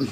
So,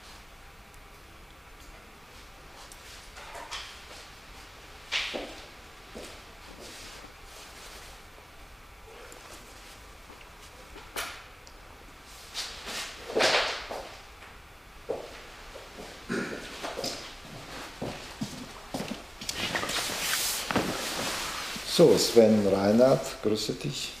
Sven Reinhardt, grüße dich.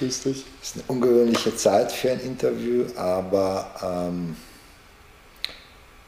Grüß dich. Es ist eine ungewöhnliche Zeit für ein Interview, aber ähm,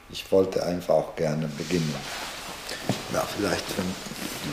ich wollte einfach auch gerne beginnen. Ja, vielleicht wenn ein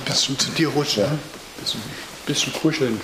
bisschen zu dir rutschen, ja. ne? bisschen, bisschen kuscheln.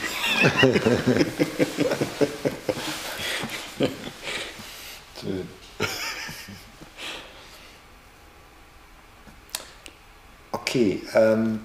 okay. Ähm,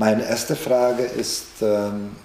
meine erste Frage ist, ähm,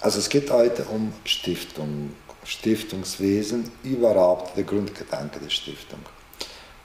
also es geht heute um Stiftung, Stiftungswesen, überhaupt der Grundgedanke der Stiftung.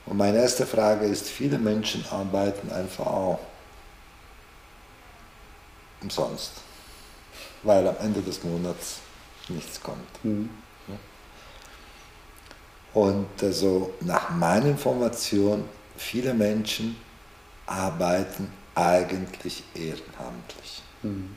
Und meine erste Frage ist, viele Menschen arbeiten einfach auch umsonst, weil am Ende des Monats nichts kommt. Mhm. Und also nach meiner Information, viele Menschen arbeiten eigentlich ehrenamtlich. Mhm.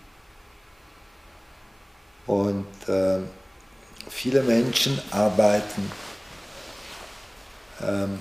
Und äh, viele Menschen arbeiten ähm,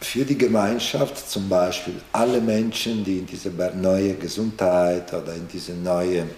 für die Gemeinschaft, zum Beispiel alle Menschen, die in diese neue Gesundheit oder in diese neue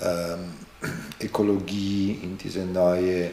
ähm, Ökologie, in diese neue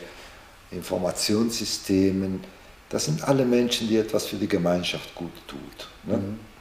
Informationssysteme, das sind alle Menschen, die etwas für die Gemeinschaft gut tut. Ne? Mhm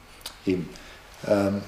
ihm. Ähm,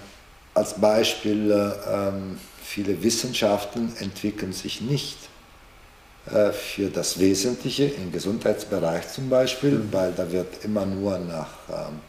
als Beispiel, äh, ähm, viele Wissenschaften entwickeln sich nicht äh, für das Wesentliche, im Gesundheitsbereich zum Beispiel, mhm. weil da wird immer nur nach, ähm,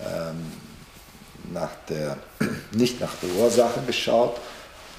ähm nach der, nicht nach der Ursache geschaut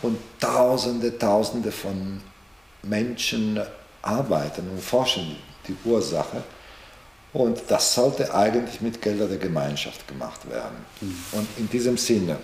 und tausende, tausende von Menschen arbeiten und forschen die Ursache und das sollte eigentlich mit Geldern der Gemeinschaft gemacht werden. Mhm. Und in diesem Sinne,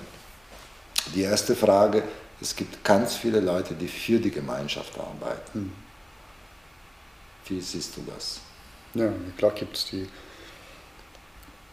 die erste Frage, es gibt ganz viele Leute, die für die Gemeinschaft arbeiten. Mhm. Wie siehst du das? Ja, klar gibt es die.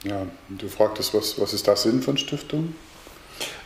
Ja, du fragtest, was, was ist der Sinn von Stiftung?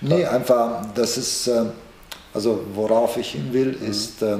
Nee, einfach, das ist, äh, also worauf ich hin will, mhm. ist, äh,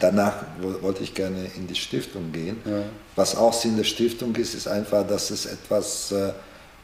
danach wollte ich gerne in die Stiftung gehen. Ja. Was auch Sinn der Stiftung ist, ist einfach, dass es etwas, äh,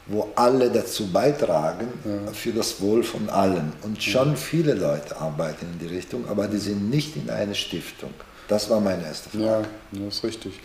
wo alle dazu beitragen ja. für das Wohl von allen. Und schon ja. viele Leute arbeiten in die Richtung, aber die sind nicht in einer Stiftung. Das war meine erste Frage. Ja, das ist richtig.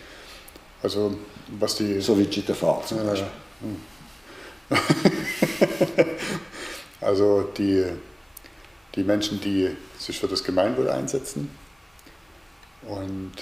Also was die... So wie GTV zum Beispiel. Hm. also die, die Menschen, die sich für das Gemeinwohl einsetzen, und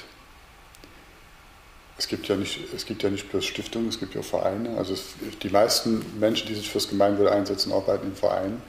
es gibt ja nicht, es gibt ja nicht bloß Stiftungen, es gibt ja Vereine. Also es, die meisten Menschen, die sich fürs Gemeinwohl einsetzen, arbeiten in Vereinen.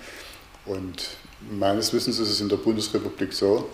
Und meines Wissens ist es in der Bundesrepublik so,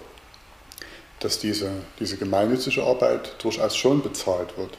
dass diese, diese gemeinnützige Arbeit durchaus schon bezahlt wird.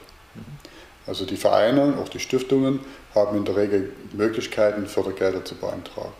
Also die Vereine, auch die Stiftungen, haben in der Regel Möglichkeiten, Fördergelder zu beantragen.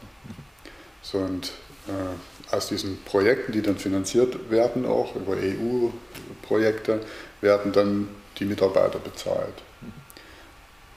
So, und äh, aus diesen Projekten, die dann finanziert werden, auch über EU-Projekte, werden dann die Mitarbeiter bezahlt.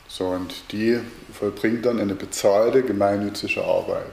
So, und die vollbringen dann eine bezahlte gemeinnützige Arbeit.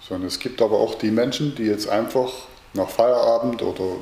So, und es gibt aber auch die Menschen, die jetzt einfach nach Feierabend oder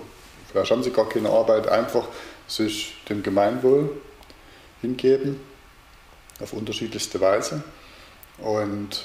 vielleicht haben sie gar keine Arbeit, einfach sich dem Gemeinwohl hingeben, auf unterschiedlichste Weise. Und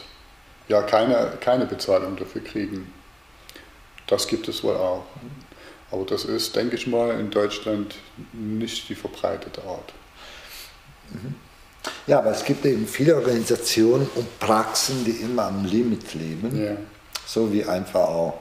ja keine, keine Bezahlung dafür kriegen. Das gibt es wohl auch. Aber das ist, denke ich mal, in Deutschland nicht die verbreitete Art. Mhm. Ja, aber es gibt eben viele Organisationen und Praxen, die immer am Limit leben. Ja. So wie einfach auch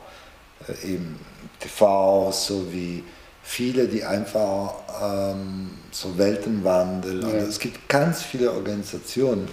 äh, eben TV, so wie viele, die einfach ähm, so Weltenwandel. Ja. Also es gibt ganz viele Organisationen,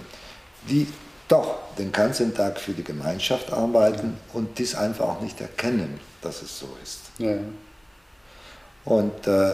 die doch den ganzen Tag für die Gemeinschaft arbeiten und dies einfach auch nicht erkennen, dass es so ist. Ja. Und äh,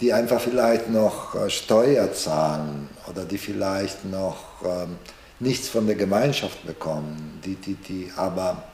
die einfach vielleicht noch äh, Steuer zahlen oder die vielleicht noch ähm, nichts von der Gemeinschaft bekommen, die, die, die aber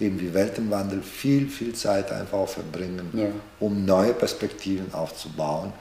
eben wie Welt im Wandel, viel, viel Zeit einfach auch verbringen, ja. um neue Perspektiven aufzubauen,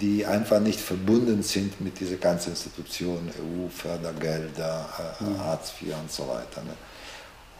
die einfach nicht verbunden sind mit dieser ganzen Institution, EU, Fördergelder, äh, mhm. Hartz IV und so weiter. Ne?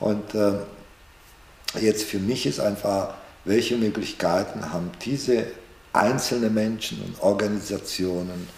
Und äh, jetzt für mich ist einfach, welche Möglichkeiten haben diese einzelnen Menschen und Organisationen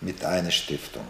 mit einer Stiftung?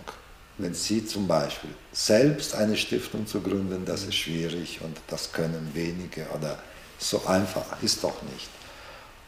Wenn Sie zum Beispiel selbst eine Stiftung zu gründen, das ist schwierig und das können wenige oder so einfach ist doch nicht.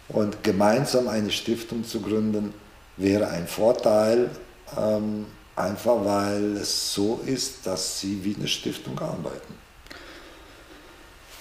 Und gemeinsam eine Stiftung zu gründen wäre ein Vorteil, ähm, einfach weil es so ist, dass Sie wie eine Stiftung arbeiten.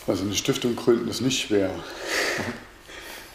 Also eine Stiftung gründen ist nicht schwer.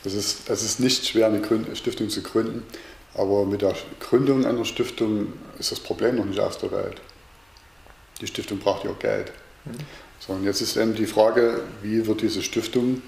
Es ist, es ist nicht schwer, eine Stiftung zu gründen, aber mit der Gründung einer Stiftung ist das Problem noch nicht aus der Welt. Die Stiftung braucht ja auch Geld. Mhm. So, und jetzt ist eben die Frage, wie wird diese Stiftung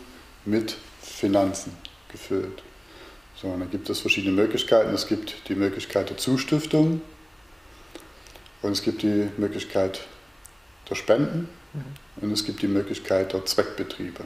mit Finanzen gefüllt? So, und da gibt es verschiedene Möglichkeiten. Es gibt die Möglichkeit der Zustiftung und es gibt die Möglichkeit der Spenden mhm. und es gibt die Möglichkeit der Zweckbetriebe.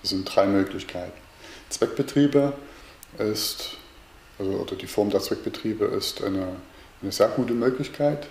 Das sind drei Möglichkeiten. Zweckbetriebe ist, also, oder die Form der Zweckbetriebe ist eine, eine sehr gute Möglichkeit,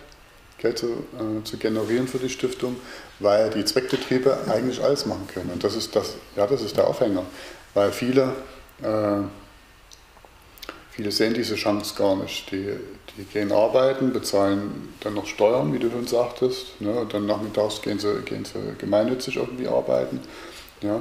Geld zu, äh, zu, generieren für die Stiftung, weil die Zweckbetriebe eigentlich alles machen können. Und das ist, das, ja, das ist der Aufhänger, weil viele, äh, viele sehen diese Chance gar nicht. Die, die gehen arbeiten, bezahlen dann noch Steuern, wie du schon sagtest, ne, und dann nachmittags gehen sie, gehen sie gemeinnützig irgendwie arbeiten. Ja.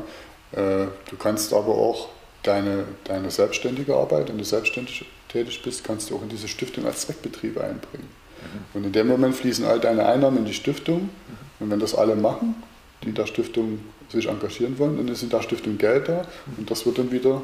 Äh, du kannst aber auch deine, deine selbstständige Arbeit, wenn du selbstständig tätig bist, kannst du auch in diese Stiftung als Zweckbetrieb einbringen. Mhm. Und in dem Moment fließen all deine Einnahmen in die Stiftung. Mhm. Und wenn das alle machen, die in der Stiftung sich engagieren wollen, dann ist in der Stiftung Geld da mhm. und das wird dann wieder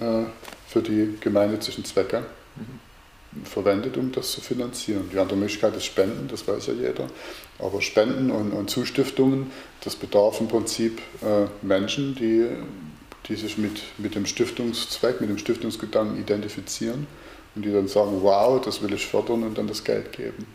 äh, für die gemeinnützigen Zwecke verwendet, um das zu finanzieren. Die andere Möglichkeit ist Spenden, das weiß ja jeder. Aber Spenden und, und Zustiftungen, das bedarf im Prinzip äh, Menschen, die, die sich mit, mit dem Stiftungszweck, mit dem Stiftungsgedanken identifizieren und die dann sagen, wow, das will ich fördern und dann das Geld geben.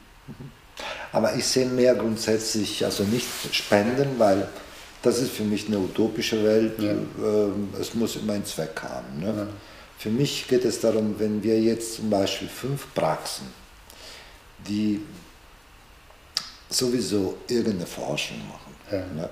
Aber ich sehe mehr grundsätzlich, also nicht Spenden, weil das ist für mich eine utopische Welt. Ja. Ähm, es muss immer einen Zweck haben. Ne? Ja. Für mich geht es darum, wenn wir jetzt zum Beispiel fünf Praxen, die sowieso irgendeine Forschung machen, ja. ne?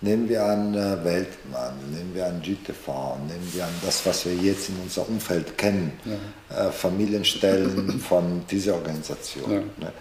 nehmen wir an äh, Weltmann, nehmen wir an GTV, nehmen wir an das, was wir jetzt in unserem Umfeld kennen, äh, Familienstellen von dieser Organisation. Ne?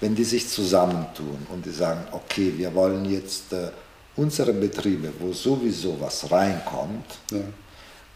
Wenn die sich zusammentun und die sagen, okay, wir wollen jetzt äh, unsere Betriebe, wo sowieso was reinkommt,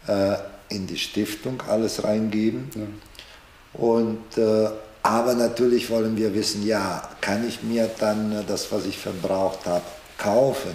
äh, in die Stiftung alles reingeben. Ja. Und, äh, aber natürlich wollen wir wissen, ja, kann ich mir dann das, was ich verbraucht habe, kaufen,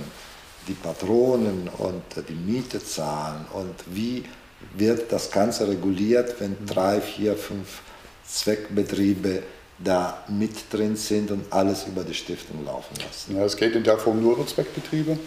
die Patronen und die Miete zahlen und wie wird das Ganze reguliert, wenn mhm. drei, vier, fünf Zweckbetriebe da mit drin sind und alles über die Stiftung laufen lassen. Ja, es geht in der Form nur über Zweckbetriebe,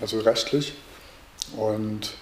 also rechtlich. Und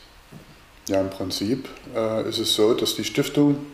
ja, im Prinzip äh, ist es so, dass die Stiftung,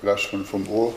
vielleicht schon vom Ur,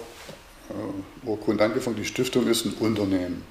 äh, Urgrund angefangen, die Stiftung ist ein Unternehmen.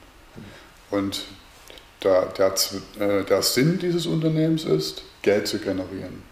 Und der, der, äh, der Sinn dieses Unternehmens ist, Geld zu generieren,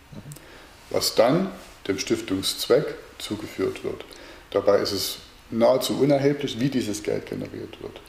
was dann dem Stiftungszweck zugeführt wird. Dabei ist es nahezu unerheblich, wie dieses Geld generiert wird.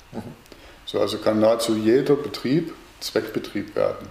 So, also kann nahezu jeder Betrieb Zweckbetrieb werden.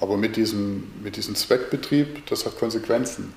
Aber mit diesem, mit diesem Zweckbetrieb, das hat Konsequenzen,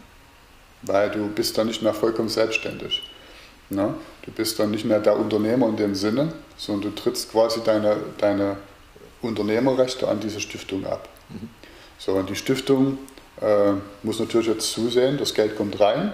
weil du bist dann nicht mehr vollkommen selbstständig. Ne? Du bist dann nicht mehr der Unternehmer in dem Sinne, sondern du trittst quasi deine, deine Unternehmerrechte an diese Stiftung ab. Mhm. So, und die Stiftung äh, muss natürlich jetzt zusehen, das Geld kommt rein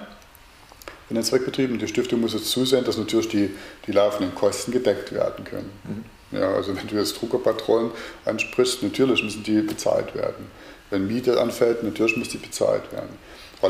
in den Zweckbetrieb und die Stiftung muss jetzt zusehen, dass natürlich die, die laufenden Kosten gedeckt werden können. Mhm. Ja, also wenn du jetzt Druckerpatronen ansprichst, natürlich müssen die bezahlt werden. Wenn Miete anfällt, natürlich muss die bezahlt werden.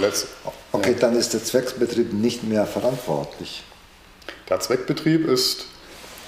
Jetzt, okay, ja. dann ist der Zweckbetrieb nicht mehr verantwortlich. Der Zweckbetrieb ist,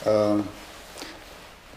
äh,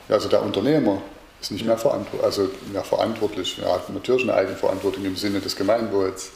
also der Unternehmer ist nicht mehr, verantwort also mehr verantwortlich. Er hat natürlich eine Eigenverantwortung im Sinne des Gemeinwohls.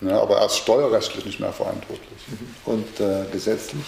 Ja, aber er ist steuerrechtlich nicht mehr verantwortlich. Und äh, gesetzlich?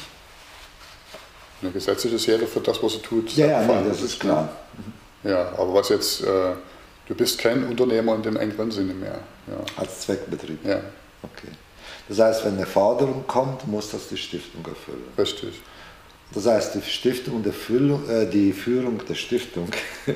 Eine gesetzliche Serie für das, was er tut. Ja, ja nee, das ist klar. Ja, aber was jetzt, äh, du bist kein Unternehmer in dem engeren Sinne mehr. Ja. Als Zweckbetrieb? Ja. Okay. Das heißt, wenn eine Forderung kommt, muss das die Stiftung erfüllen. Richtig. Das heißt, die Stiftung, der äh, die Führung der Stiftung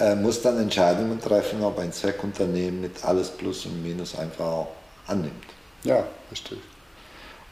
äh, muss dann Entscheidungen treffen, ob ein Zweckunternehmen mit alles Plus und Minus einfach annimmt. Ja, richtig.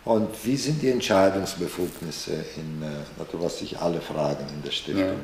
Und wie sind die Entscheidungsbefugnisse in, äh, was sich alle fragen in der Stiftung?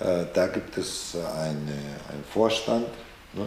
Ja. Äh, da gibt es eine, einen Vorstand. Ne?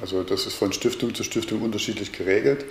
Also das ist von Stiftung zu Stiftung unterschiedlich geregelt.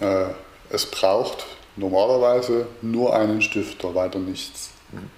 Äh, es braucht normalerweise nur einen Stifter, weiter nichts. Mhm.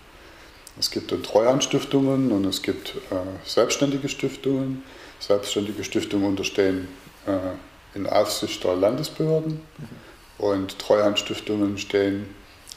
Es gibt dann Treuhandstiftungen und es gibt äh, selbstständige Stiftungen. Selbstständige Stiftungen unterstehen äh, in Aufsicht der Landesbehörden mhm. und Treuhandstiftungen stehen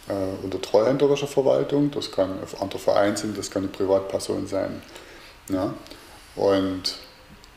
äh, unter treuhänderischer Verwaltung. Das kann ein anderer Verein sein, das kann eine Privatperson sein. Ja? Und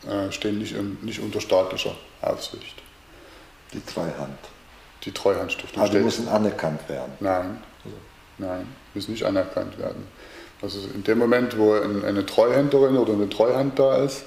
äh, stehen nicht, in, nicht unter staatlicher Aufsicht. Die Treuhand die Treuhandstiftung Aber die müssen anerkannt werden? Nein, also, nein, müssen nicht anerkannt werden. Also in dem Moment, wo eine Treuhänderin oder eine Treuhand da ist,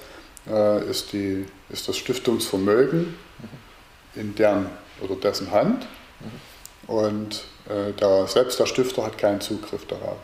äh, ist, die, ist das Stiftungsvermögen in deren oder dessen Hand und äh, der, selbst der Stifter hat keinen Zugriff darauf.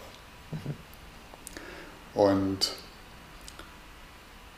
Und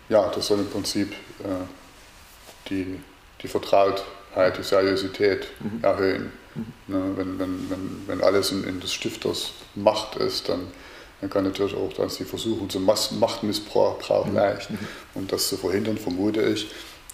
ja, das soll im Prinzip äh, die, die Vertraut, halt die Seriosität erhöhen. Ne, wenn, wenn, wenn, wenn alles in, in des Stifters Macht ist, dann, dann kann natürlich auch dann die Versuchung zum Machtmissbrauch mhm. leicht. Mhm. Um das zu verhindern, vermute ich,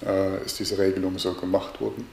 äh, ist diese Regelung so gemacht worden.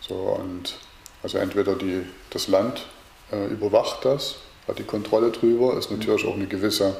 So, und also entweder die, das Land äh, überwacht das, hat die Kontrolle drüber, ist natürlich auch eine gewisse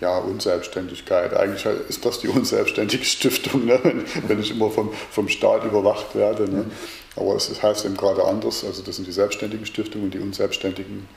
ja, Unselbstständigkeit. Eigentlich ist das die unselbstständige Stiftung, ne? wenn, wenn, ich immer vom, vom Staat überwacht werde. Ne? Aber es heißt eben gerade anders. Also das sind die selbstständigen Stiftungen und die unselbstständigen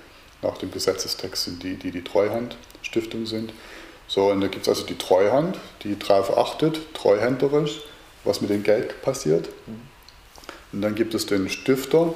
nach dem Gesetzestext sind die, die die Treuhandstiftung sind. So, und da gibt es also die Treuhand, die darauf achtet, treuhänderisch, was mit dem Geld passiert. Und dann gibt es den Stifter,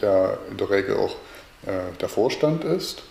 der in der Regel auch äh, der Vorstand ist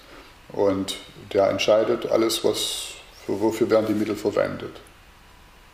und der entscheidet alles, was, für, wofür werden die Mittel verwendet.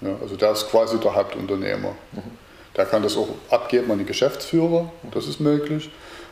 Ja, also der ist quasi der Hauptunternehmer. Mhm. Der kann das auch abgeben an die Geschäftsführer, das ist möglich.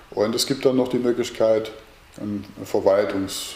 Und es gibt dann noch die Möglichkeit, eine, Verwaltungs,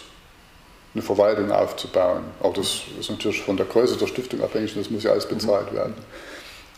eine Verwaltung aufzubauen. Auch das ist natürlich von der Größe der Stiftung abhängig, das muss ja alles bezahlt mhm. werden.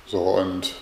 So, und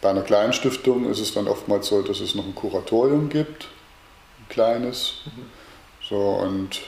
bei einer kleinen Stiftung ist es dann oftmals so, dass es noch ein Kuratorium gibt, ein kleines. Mhm so, und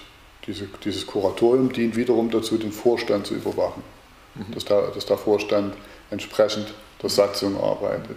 diese, dieses Kuratorium dient wiederum dazu, den Vorstand zu überwachen. Mhm. Dass, der, dass der Vorstand entsprechend der Satzung arbeitet.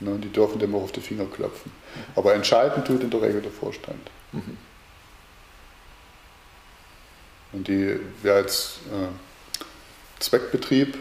Ne, die dürfen dem auch auf die Finger klopfen. Aber entscheiden tut in der Regel der Vorstand. Mhm. Und die, wer jetzt äh, Zweckbetrieb,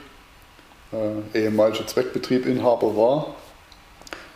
äh, ehemaliger Zweckbetriebinhaber war,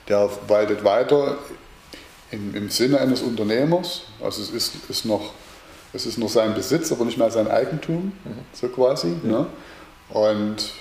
der waltet weiter im, im Sinne eines Unternehmers. Also es ist, ist, noch, es ist noch sein Besitz, aber nicht mehr sein Eigentum, mhm. so quasi. Mhm. Ne? Und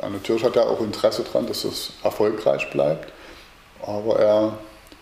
ja, natürlich hat er auch Interesse daran, dass es erfolgreich bleibt, aber er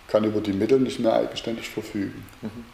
kann über die Mittel nicht mehr eigenständig verfügen. Mhm.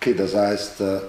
Okay, das heißt, äh,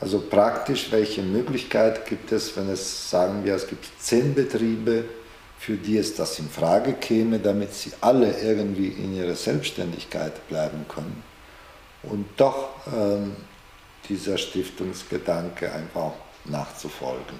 also praktisch, welche Möglichkeit gibt es, wenn es, sagen wir, es gibt zehn Betriebe, für die es das in Frage käme, damit sie alle irgendwie in ihrer Selbstständigkeit bleiben können und doch ähm, dieser Stiftungsgedanke einfach nachzufolgen.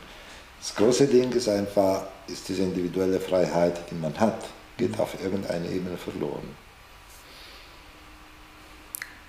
Das große Ding ist einfach, ist diese individuelle Freiheit, die man hat, geht auf irgendeine Ebene verloren.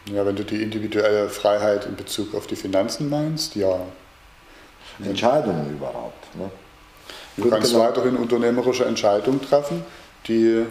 Ja, wenn du die individuelle Freiheit in Bezug auf die Finanzen meinst, ja. Entscheidungen überhaupt. Ne? Du kannst genau. weiterhin unternehmerische Entscheidungen treffen, die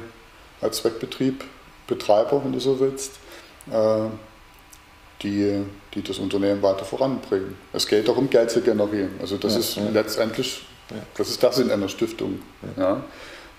als Zweckbetrieb, Betreiber, wenn du so willst, äh, die, die das Unternehmen weiter voranbringen. Es geht darum, Geld zu generieren. Also das ja, ist ja. letztendlich, das ist das in einer Stiftung. Ja.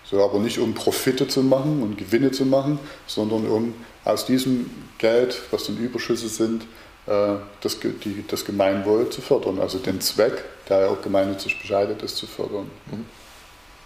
So, aber nicht um Profite zu machen und Gewinne zu machen, sondern um aus diesem Geld, was dann Überschüsse sind, äh, das, die, das Gemeinwohl zu fördern, also den Zweck, der ja auch gemeinnützig bescheidet ist, zu fördern. Mhm.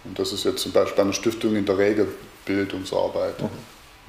Und das ist jetzt zum Beispiel bei einer Stiftung in der Regel Bildungsarbeit. Mhm.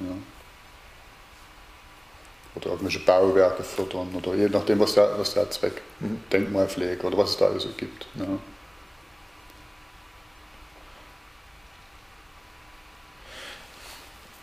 Ja. oder irgendwelche Bauwerke fördern oder je nachdem, was der, was der Zweck, mhm. Denkmalpflege oder was es da alles so gibt. Ja.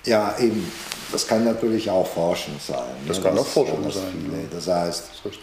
Ja, eben, das kann natürlich auch Forschung sein. Das ne? kann das auch Forschung sein. Viele. Ja. Das heißt, das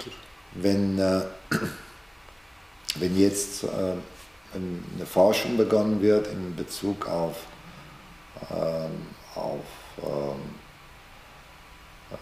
wenn, äh, wenn jetzt äh, eine Forschung begonnen wird in Bezug auf, ähm, auf ähm, ähm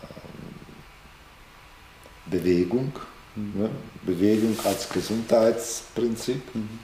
Bewegung, mhm. ne? Bewegung als Gesundheitsprinzip, mhm.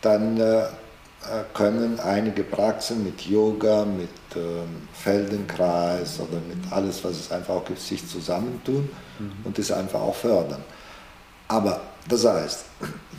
dann äh, können einige Praxen mit Yoga, mit ähm, Feldenkreis oder mit alles, was es einfach auch gibt, sich zusammentun mhm. und das einfach auch fördern. Aber das heißt,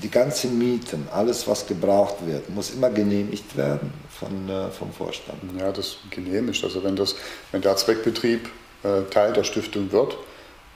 die ganzen Mieten, alles was gebraucht wird, muss immer genehmigt werden von, äh, vom Vorstand. Ja, das genehmigt. Also wenn, das, wenn der Zweckbetrieb äh, Teil der Stiftung wird,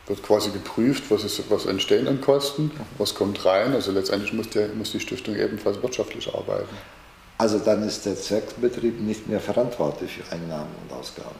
wird quasi geprüft, was, ist, was entstehen an Kosten, mhm. was kommt rein. Also letztendlich muss, der, muss die Stiftung ebenfalls wirtschaftlich arbeiten. Also dann ist der Zweckbetrieb nicht mehr verantwortlich für Einnahmen und Ausgaben.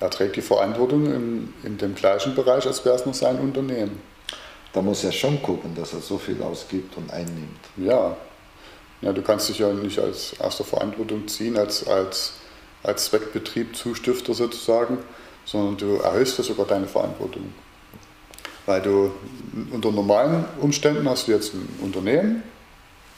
Er trägt die Verantwortung in, in dem gleichen Bereich, als wäre es noch sein Unternehmen. Da muss er schon gucken, dass er so viel ausgibt und einnimmt. Ja. ja du kannst dich ja nicht als erste Verantwortung ziehen, als, als, als Zweckbetrieb, Zustifter sozusagen, sondern du erhöhst ja sogar deine Verantwortung. Weil du unter normalen Umständen hast du jetzt ein Unternehmen,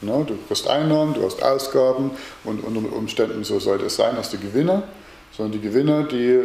Ne? Du hast Einnahmen, du hast Ausgaben und unter Umständen, so sollte es sein, hast du Gewinne, sondern die Gewinne, die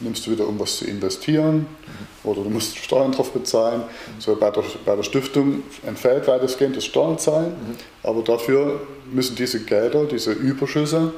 nimmst du wieder, um was zu investieren mhm. oder du musst Steuern drauf bezahlen. So bei der, bei der Stiftung entfällt weitestgehend das Steuerzahlen, mhm. aber dafür müssen diese Gelder, diese Überschüsse,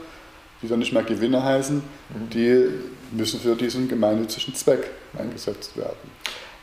die dann nicht mehr Gewinne heißen, mhm. die müssen für diesen gemeinnützigen Zweck eingesetzt werden.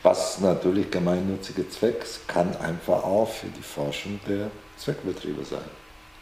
Was natürlich gemeinnützige Zweck kann einfach auch für die Forschung der Zweckbetriebe sein.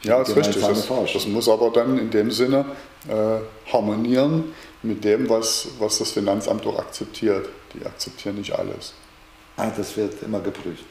Ja, das ist richtig. Das, das, muss aber dann in dem Sinne äh, harmonieren mit dem, was, was das Finanzamt auch akzeptiert. Die akzeptieren nicht alles. Ah, das wird immer geprüft.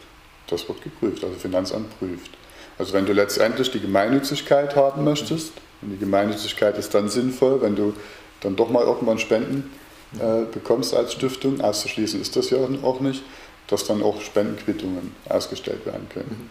Das wird geprüft, also Finanzamt prüft. Also wenn du letztendlich die Gemeinnützigkeit haben möchtest, und die Gemeinnützigkeit ist dann sinnvoll, wenn du dann doch mal irgendwann Spenden äh, bekommst als Stiftung, auszuschließen ist das ja auch nicht, dass dann auch Spendenquittungen ausgestellt werden können. Mhm.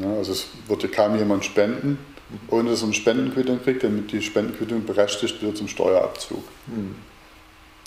Ja, also es wird ja kaum jemand spenden, ohne dass er eine Spendenquittung kriegt, damit die Spendenquittung berechtigt wird zum Steuerabzug. Mhm.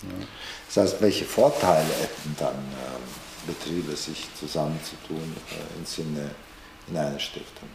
Ja. Das heißt, welche Vorteile hätten dann äh, Betriebe, sich zusammenzutun äh, im Sinne in einer Stiftung?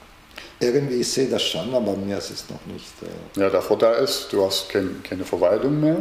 Irgendwie, ich sehe das schon, aber mir ist es noch nicht. Äh ja, der Vorteil ist, du hast kein, keine Verwaltung mehr,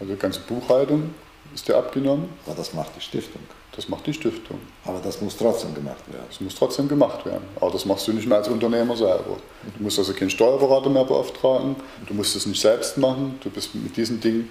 also die ganze Buchhaltung ist dir abgenommen. Aber das macht die Stiftung. Das macht die Stiftung. Aber das muss trotzdem gemacht werden. Das muss trotzdem gemacht werden. Aber das machst du nicht mehr als Unternehmer selber. Du musst also keinen Steuerberater mehr beauftragen. Du musst es nicht selbst machen. Du bist mit diesen Dingen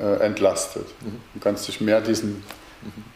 äh, entlastet. Mhm. Du kannst dich mehr diesen,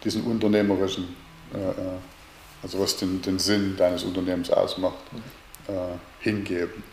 diesen unternehmerischen, äh, äh, also was den, den Sinn deines Unternehmens ausmacht, mhm. äh, hingeben.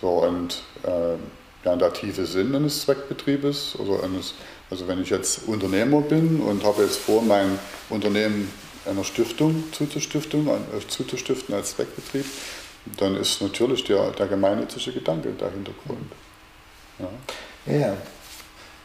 So, und äh, ja, der tiefe Sinn eines Zweckbetriebes, also eines also wenn ich jetzt Unternehmer bin und habe jetzt vor, mein Unternehmen einer Stiftung zuzustiften, äh, zuzustiften als Zweckbetrieb, dann ist natürlich der, der gemeinnützige Gedanke der Hintergrund. Ja. ja,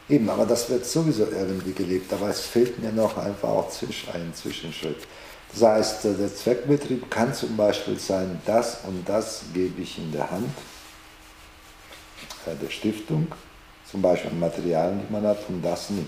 eben, aber das wird sowieso irgendwie gelebt, aber es fehlt mir noch einfach auch ein Zwischenschritt. Das heißt, äh, der Zweckbetrieb kann zum Beispiel sein, das und das gebe ich in der Hand äh, der Stiftung zum Beispiel an Materialien, die man hat, und das nicht.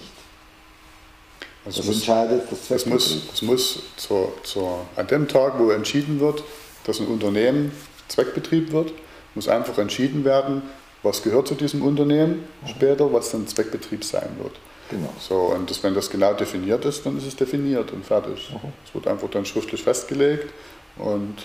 Also das muss, entscheidet das Zweckbetrieb. Es muss, es muss zur, zur, an dem Tag, wo entschieden wird, dass ein Unternehmen Zweckbetrieb wird, muss einfach entschieden werden, was gehört zu diesem Unternehmen später, was dann Zweckbetrieb sein wird. Genau. So, und das, wenn das genau definiert ist, dann ist es definiert und fertig. Es wird einfach dann schriftlich festgelegt und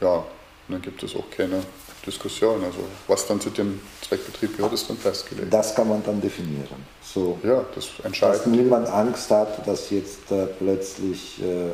ja, dann gibt es auch keine Diskussion. Also was dann zu dem Zweckbetrieb gehört, ist dann festgelegt. Das kann man dann definieren. So, ja, das entscheidet. Dass niemand Angst hat, dass jetzt äh, plötzlich äh,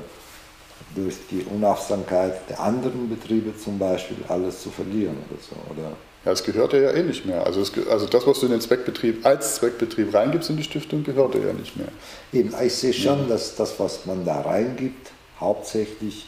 durch die Unachtsamkeit der anderen Betriebe zum Beispiel alles zu verlieren oder so. Oder? Ja, es gehört ja eh nicht mehr. Also, es, also das, was du in den Zweckbetrieb als Zweckbetrieb reingibst in die Stiftung, gehört ja nicht mehr. Eben, ich sehe schon, ja. dass das, was man da reingibt, hauptsächlich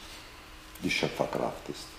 die Schöpferkraft ist.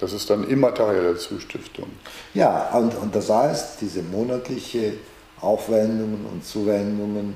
Das ist dann immaterielle Zustiftung. Ja, und, und das heißt, diese monatliche Aufwendungen und Zuwendungen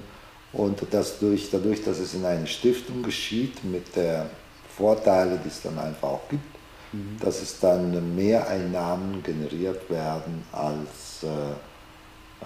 Und das durch, dadurch, dass es in eine Stiftung geschieht, mit der Vorteile, die es dann einfach auch gibt, mhm. dass es dann mehr Einnahmen generiert werden, als, äh,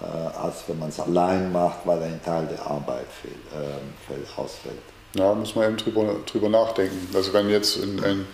äh als wenn man es allein macht, weil ein Teil der Arbeit fehl, äh, ausfällt. Ja, muss man eben drüber, drüber nachdenken. Also wenn jetzt ein, ein,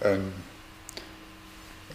ein,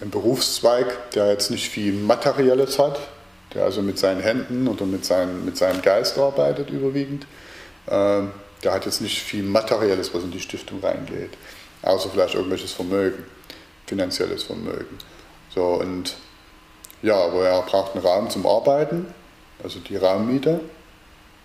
ein Berufszweig, der jetzt nicht viel Materielles hat, der also mit seinen Händen oder mit, seinen, mit seinem Geist arbeitet überwiegend, äh, der hat jetzt nicht viel Materielles, was in die Stiftung reingeht, außer vielleicht irgendwelches Vermögen, finanzielles Vermögen. So, und ja, aber er braucht einen Raum zum Arbeiten, also die Raummiete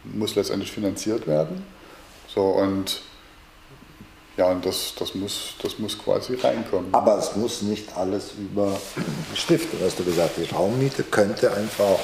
muss letztendlich finanziert werden. So, und ja, und das, das, muss, das muss quasi reinkommen. Aber es muss nicht alles über Stiftung. Hast du gesagt, die Raummiete könnte einfach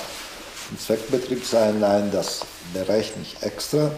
ein Zweckbetrieb sein. Nein, das berechne ich extra.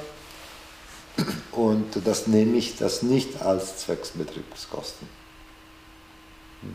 Und das nehme ich das nicht als Zwecksbetriebskosten. Hm.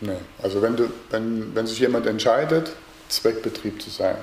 Nee. Also wenn, du, wenn, wenn sich jemand entscheidet, Zweckbetrieb zu sein,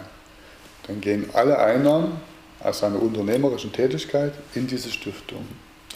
dann gehen alle Einnahmen aus seiner unternehmerischen Tätigkeit in diese Stiftung.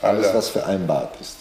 Alle, Alles, was vereinbart ist.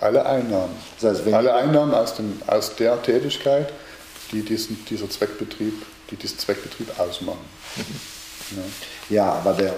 Alle Einnahmen. Das heißt, alle Einnahmen aus, dem, aus der Tätigkeit, die diesen, dieser Zweckbetrieb, die diesen Zweckbetrieb ausmachen. Mhm. Ja. ja, aber der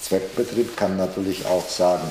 Zweckbetrieb kann natürlich auch sagen,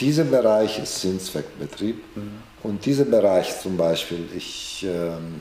diese Bereiche sind Zweckbetrieb mhm. und diese Bereich zum Beispiel, ich ähm,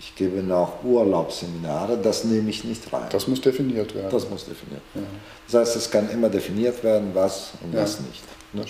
ich gebe noch Urlaubsseminare, das nehme ich nicht rein. Das muss definiert werden. Das muss definiert werden. Ja. Das heißt, es kann immer definiert werden, was und ja. was nicht. Ne?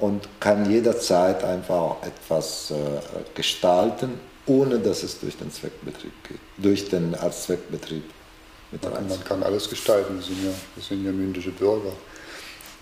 Und kann jederzeit einfach etwas äh, gestalten, ohne dass es durch den Zweckbetrieb geht, durch den als Zweckbetrieb mit rein. Man kann alles gestalten, wir sind ja, wir sind ja mündliche Bürger.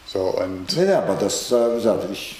So, und ja, aber das äh, ich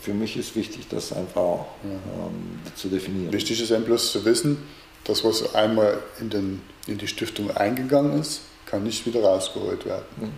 für mich ist wichtig, das einfach auch ähm, zu definieren. Wichtig ist eben bloß zu wissen, dass was einmal in, den, in die Stiftung eingegangen ist, kann nicht wieder rausgeholt werden.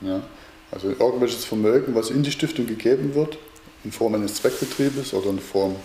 Mhm. Ja? Also irgendwelches Vermögen, was in die Stiftung gegeben wird, in Form eines Zweckbetriebes oder in Form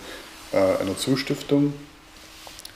äh, einer Zustiftung,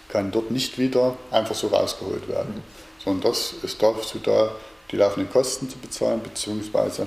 kann dort nicht wieder einfach so rausgeholt werden. Mhm. Sondern das ist dazu da, die laufenden Kosten zu bezahlen, beziehungsweise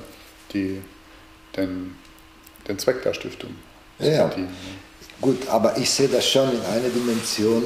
die, den den Zweck der Stiftung. Ja, gut, aber ich sehe das schon in einer Dimension.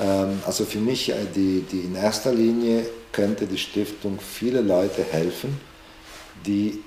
Ähm, also für mich, äh, die, die in erster Linie könnte die Stiftung viele Leute helfen, die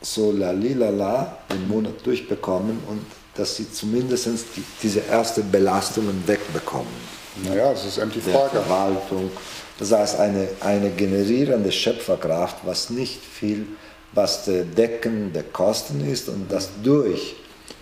so lalilala den Monat durchbekommen und dass sie zumindest die, diese ersten Belastungen wegbekommen. Naja, das ist eben die Frage. Der Verwaltung. Das heißt, eine, eine generierende Schöpferkraft, was nicht viel was der Decken der Kosten ist und dass durch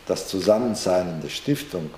das Zusammensein der Stiftung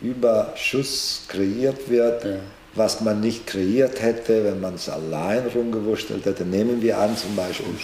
Überschuss kreiert wird, ja. was man nicht kreiert hätte, wenn man es allein rumgewurschtelt hätte. Nehmen wir an zum Beispiel,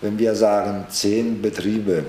wenn wir sagen zehn Betriebe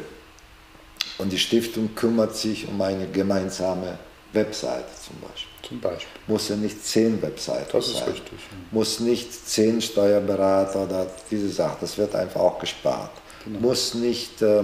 und die Stiftung kümmert sich um eine gemeinsame Webseite zum Beispiel. Zum Beispiel. Muss ja nicht zehn Webseiten Das ist sein. richtig. Muss nicht zehn Steuerberater oder diese Sache. Das wird einfach auch gespart. Genau. Muss nicht, äh,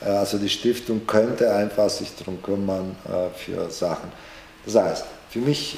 also die Stiftung könnte einfach sich darum kümmern äh, für Sachen. Das heißt, für mich,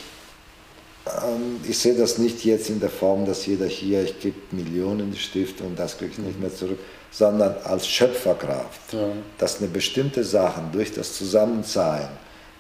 ähm, ich sehe das nicht jetzt in der Form, dass jeder hier, ich gebe Millionen in die Stiftung, das kriege ich nicht mehr zurück, sondern als Schöpferkraft, ja. dass eine bestimmte Sache durch das Zusammensein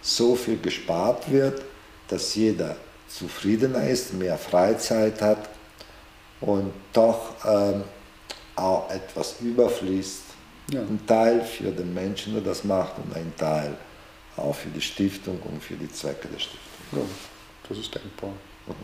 so viel gespart wird, dass jeder zufriedener ist, mehr Freizeit hat und doch ähm, auch etwas überfließt. Ja. Ein Teil für den Menschen, der das macht, und ein Teil auch für die Stiftung und für die Zwecke der Stiftung. Ja, das ist denkbar. Mhm.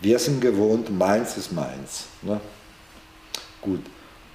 Wir sind gewohnt, meins ist meins. Ne? Gut.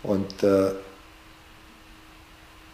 Und äh,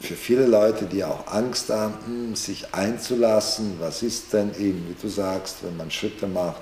für viele Leute, die auch Angst haben, hm, sich einzulassen, was ist denn eben, wie du sagst, wenn man Schritte macht.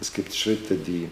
Es gibt Schritte, die,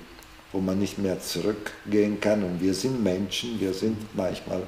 wo man nicht mehr zurückgehen kann. Und wir sind Menschen, wir sind manchmal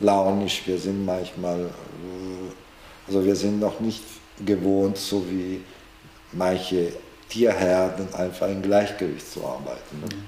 launisch, wir sind manchmal, äh, also wir sind noch nicht gewohnt, so wie manche Tierherden, einfach in Gleichgewicht zu arbeiten. Ne? Mhm.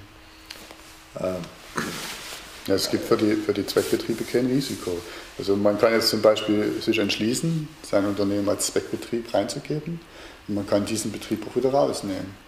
Ja, es gibt für die, für die Zweckbetriebe kein Risiko. Also man kann jetzt zum Beispiel sich entschließen, sein Unternehmen als Zweckbetrieb reinzugeben und man kann diesen Betrieb auch wieder rausnehmen.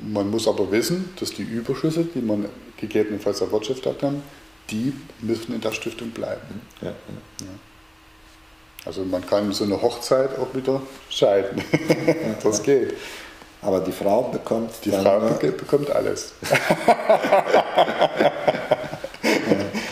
Man muss aber wissen, dass die Überschüsse, die man gegebenenfalls erwirtschaftet hat, die müssen in der Stiftung bleiben. Ja, ja. Ja. Also man kann so eine Hochzeit auch wieder scheiden. das geht. Aber die Frau bekommt. Die Frau be bekommt alles.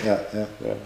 ja, ja, ja.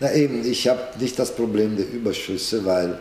Na eben, ich habe nicht das Problem der Überschüsse, weil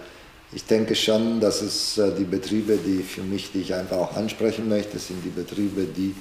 ich denke schon, dass es äh, die Betriebe, die für mich, die ich einfach auch ansprechen möchte, sind die Betriebe, die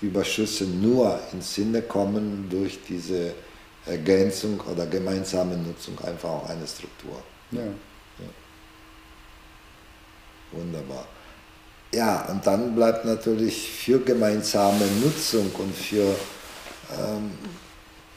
Überschüsse nur ins Sinne kommen durch diese Ergänzung oder gemeinsame Nutzung einfach auch einer Struktur. Ja. ja. Wunderbar. Ja, und dann bleibt natürlich für gemeinsame Nutzung und für ähm,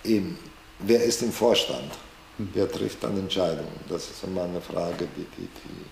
eben, wer ist im Vorstand? Wer trifft dann Entscheidungen? Das ist immer eine Frage, die, die, die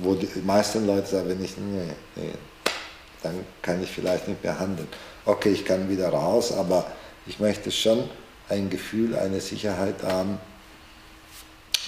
wo die meisten Leute sagen, wenn ich, nee, nee, dann kann ich vielleicht nicht mehr handeln. Okay, ich kann wieder raus, aber ich möchte schon ein Gefühl, eine Sicherheit haben,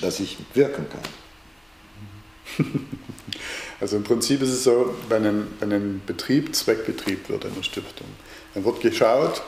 dass ich wirken kann. Also im Prinzip ist es so, wenn ein, wenn ein Betrieb Zweckbetrieb wird, eine Stiftung, dann wird geschaut,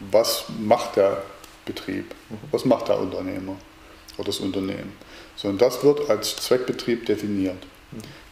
was macht der Betrieb, was macht der Unternehmer oder das Unternehmen. Und das wird als Zweckbetrieb definiert.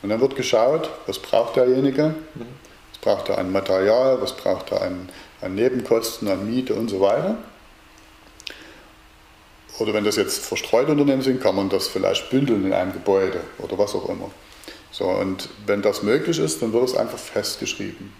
Und dann wird geschaut, was braucht derjenige, was braucht er an Material, was braucht er an, an Nebenkosten, an Miete und so weiter. Oder wenn das jetzt verstreute Unternehmen sind, kann man das vielleicht bündeln in einem Gebäude oder was auch immer. So, und wenn das möglich ist, dann wird es einfach festgeschrieben.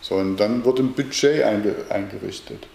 So, und dann wird ein Budget einge eingerichtet.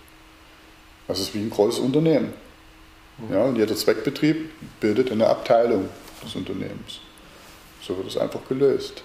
Das ist wie ein großes Unternehmen. Ja, und jeder Zweckbetrieb bildet eine Abteilung des Unternehmens. So wird es einfach gelöst.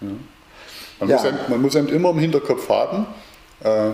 Ja. Man, ja. Muss eben, man, Muss eben, immer im Hinterkopf haben, äh,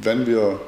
wenn wir,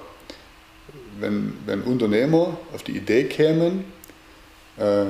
wenn, wenn Unternehmer auf die Idee kämen, äh,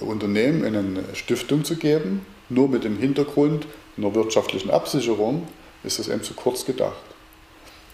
Unternehmen in eine Stiftung zu geben, nur mit dem Hintergrund einer wirtschaftlichen Absicherung, ist das eben zu kurz gedacht.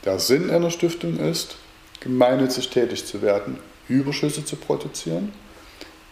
Der Sinn einer Stiftung ist, gemeinnützig tätig zu werden, Überschüsse zu produzieren.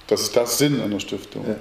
Das ist der Sinn einer Stiftung. Ja,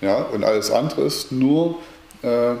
ja. ja und alles andere ist nur, äh,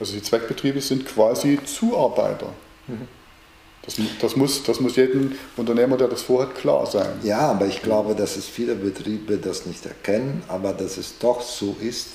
also die Zweckbetriebe sind quasi Zuarbeiter. Mhm. Das, das, muss, das muss jedem Unternehmer, der das vorhat, klar sein. Ja, aber ich glaube, dass es viele Betriebe das nicht erkennen, aber dass es doch so ist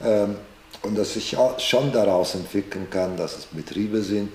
ähm, und dass sich schon daraus entwickeln kann, dass es Betriebe sind,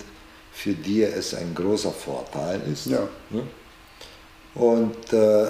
für die es ein großer Vorteil ist. Ja. Ne? Und, äh,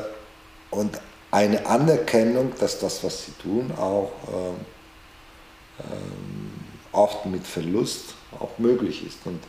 und eine Anerkennung, dass das, was sie tun, auch ähm, ähm, oft mit Verlust auch möglich ist. Und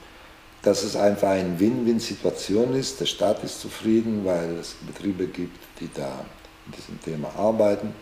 dass es einfach eine Win-Win-Situation ist. Der Staat ist zufrieden, weil es Betriebe gibt, die da in diesem Thema arbeiten.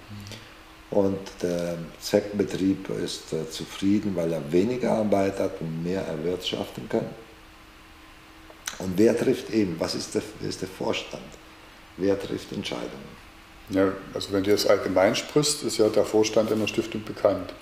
Und der Zweckbetrieb ist äh, zufrieden, weil er weniger Arbeit hat und mehr erwirtschaften kann. Und wer trifft eben? Was ist der, ist der Vorstand? Wer trifft Entscheidungen? Ja, also wenn du jetzt allgemein sprichst, ist ja der Vorstand in der Stiftung bekannt.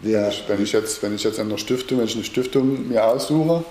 Wenn ich, wenn, ich jetzt, wenn ich jetzt in einer Stiftung, wenn ich eine Stiftung mir aussuche,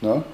ne,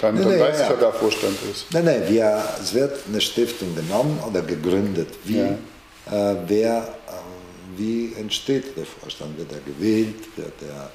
dann, nein, dann nein, weiß ja. ich ja, wer Vorstand ist. Nein, nein, wir, es wird eine Stiftung genommen oder gegründet. Wie, ja. äh, wer, äh, wie entsteht der Vorstand? Wird er gewählt? Wird er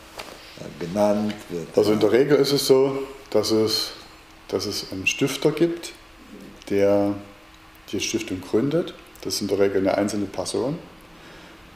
genannt? Wird also in der Regel ist es so, dass es, dass es einen Stifter gibt, der die Stiftung gründet. Das ist in der Regel eine einzelne Person.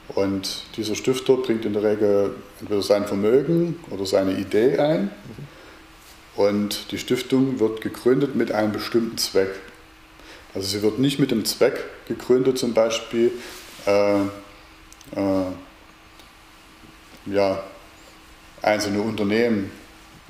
Und dieser Stifter bringt in der Regel entweder sein Vermögen oder seine Idee ein. Und die Stiftung wird gegründet mit einem bestimmten Zweck. Also sie wird nicht mit dem Zweck gegründet, zum Beispiel äh, äh, ja, einzelne Unternehmen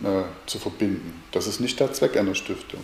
äh, zu verbinden. Das ist nicht der Zweck einer Stiftung.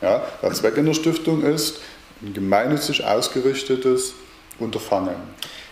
Ja, der Zweck einer Stiftung ist ein gemeinnützig ausgerichtetes Unterfangen.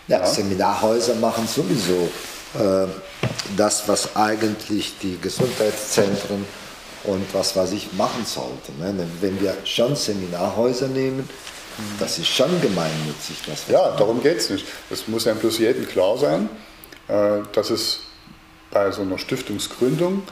Ja, ja. Seminarhäuser machen sowieso äh, das, was eigentlich die Gesundheitszentren und was weiß ich machen sollten. Ne? Wenn wir schon Seminarhäuser nehmen, das ist schon gemeinnützig. Das ja, darum geht es nicht. Es muss einem bloß jedem klar sein, äh, dass es bei so einer Stiftungsgründung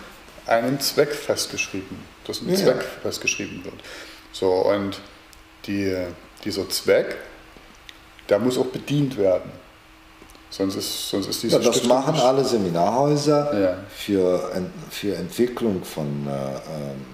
einen Zweck festgeschrieben, dass ein ja. Zweck festgeschrieben wird. So, und die, dieser Zweck, der muss auch bedient werden. Sonst ist, sonst ist diese ja, Das Stiftung machen alle Seminarhäuser ja. für, für Entwicklung von äh, ähm,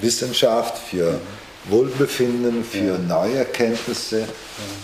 Wissenschaft, für Wohlbefinden, für ja. neue Erkenntnisse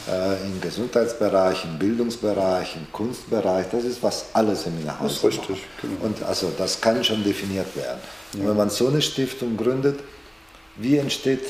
ja. äh, im Gesundheitsbereich, im Bildungsbereich, im Kunstbereich. Das ist, was alle Seminarhäuser Das ist richtig. Genau. Und also das kann schon definiert werden. Ja. wenn man so eine Stiftung gründet, wie entsteht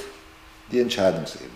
die Entscheidungsebene?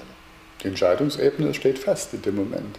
Die Entscheidungsebene steht fest in dem Moment.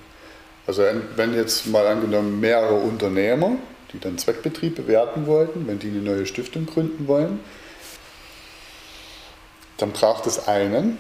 Also wenn jetzt mal angenommen mehrere Unternehmer, die dann Zweckbetrieb bewerten wollten, wenn die eine neue Stiftung gründen wollen, dann braucht es einen,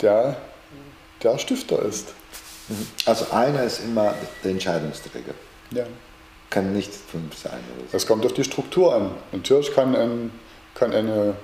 der der Stifter ist. Mhm. Also einer ist immer der Entscheidungsträger. Ja. Kann nicht fünf sein. Oder so. Das kommt auf die Struktur an. Natürlich kann, ein, kann eine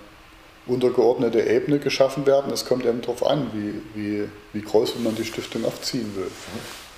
untergeordnete Ebene geschaffen werden. Es kommt eben darauf an, wie, wie, wie groß man die Stiftung aufziehen will.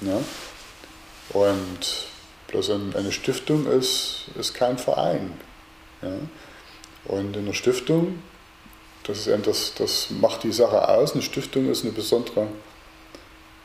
Mhm. Ja? Und bloß eine Stiftung ist, ist kein Verein. Ja? Und in einer Stiftung das, ist eben das, das macht die Sache aus. Eine Stiftung ist eine besondere,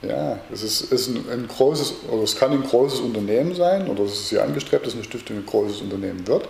ja, es ist, ist ein, ein, großes, oder es kann ein großes Unternehmen sein, oder es ist ja angestrebt, dass eine Stiftung ein großes Unternehmen wird,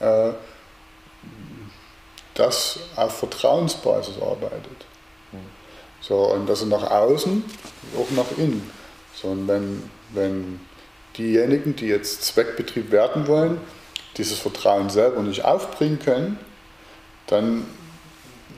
äh, das auf Vertrauensbasis arbeitet. So, und das nach außen, auch nach innen. So, und wenn, wenn diejenigen, die jetzt Zweckbetrieb werden wollen, dieses Vertrauen selber nicht aufbringen können, dann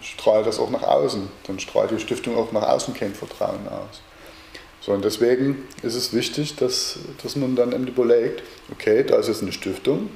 strahlt das auch nach außen. Dann strahlt die Stiftung auch nach außen kein Vertrauen aus. So, und deswegen ist es wichtig, dass, dass man dann eben überlegt, okay, da ist jetzt eine Stiftung,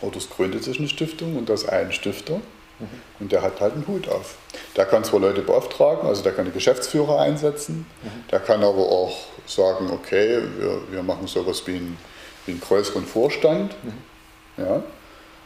oder es gründet sich eine Stiftung und da ist ein Stifter mhm. und der hat halt einen Hut auf. Der kann zwar Leute beauftragen, also der kann die Geschäftsführer einsetzen, mhm. der kann aber auch sagen, okay, wir, wir machen sowas wie einen, wie einen größeren Vorstand. Mhm. Ja?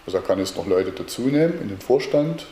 Also er kann jetzt noch Leute dazu nehmen in den Vorstand,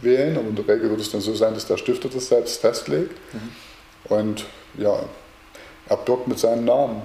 wählen, aber in der Regel wird es dann so sein, dass der Stifter das selbst festlegt. Mhm. Und ja, er birgt mit seinem Namen.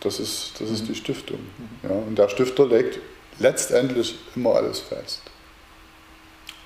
Das ist, das ist mhm. die Stiftung. Mhm. Ja, und der Stifter legt letztendlich immer alles fest.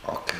Okay.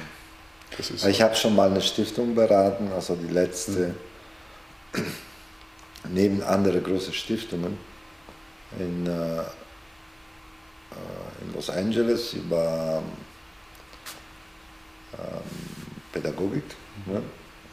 ich habe schon mal eine Stiftung beraten, also die letzte, mhm. neben andere große Stiftungen in, äh, äh in Los Angeles über Pädagogik. Ne?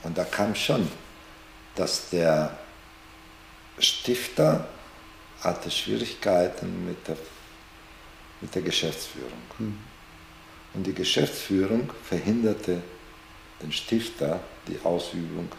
Und da kam schon, dass der Stifter hatte Schwierigkeiten mit der, mit der Geschäftsführung. Mhm. Und die Geschäftsführung verhinderte den Stifter die Ausübung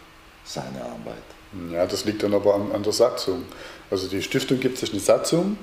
seiner Arbeit. Ja, das liegt dann aber an, an der Satzung. Also die Stiftung gibt sich eine Satzung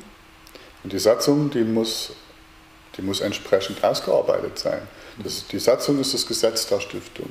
und die Satzung, die muss, die muss entsprechend ausgearbeitet sein. Das, die Satzung ist das Gesetz der Stiftung.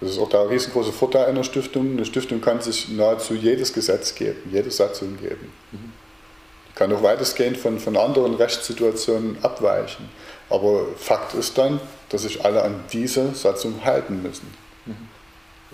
Das ist auch der riesengroße Vorteil einer Stiftung. Eine Stiftung kann sich nahezu jedes Gesetz geben, jede Satzung geben. Die kann auch weitestgehend von, von anderen Rechtssituationen abweichen. Aber Fakt ist dann, dass sich alle an diese Satzung halten müssen.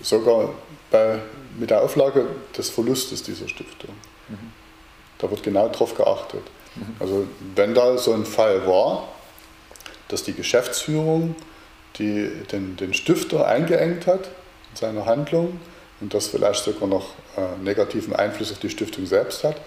Sogar bei, mit der Auflage des Verlustes dieser Stiftung. Da wird genau darauf geachtet. Also wenn da so ein Fall war, dass die Geschäftsführung die, den, den Stifter eingeengt hat in seiner Handlung und das vielleicht sogar noch äh, negativen Einfluss auf die Stiftung selbst hat,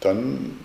dann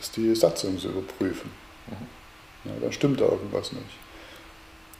ist die Satzung zu überprüfen. Mhm. Ja, dann stimmt da irgendwas nicht.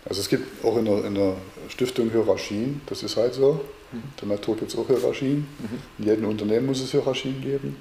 Also es gibt auch in der, in der Stiftung Hierarchien, das ist halt so. Mhm. Der Natur gibt es auch Hierarchien. Mhm. In jedem Unternehmen muss es Hierarchien geben.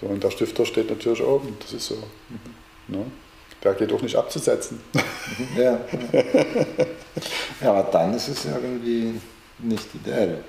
Mhm. So, und der Stifter steht natürlich oben, das ist so. Mhm. Ne? Der geht auch nicht abzusetzen. Ja. ja, aber dann ist es irgendwie nicht ideell.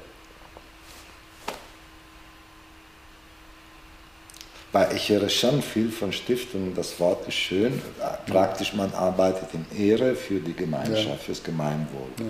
Weil ich höre schon viel von Stiftungen, das Wort ist schön, praktisch man arbeitet in Ehre für die Gemeinschaft, ja. fürs Gemeinwohl. Ja.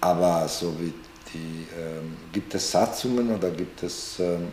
Aber so wie die, ähm, gibt es Satzungen oder gibt es ähm,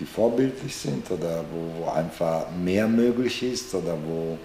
die vorbildlich sind oder wo, wo einfach mehr möglich ist oder wo,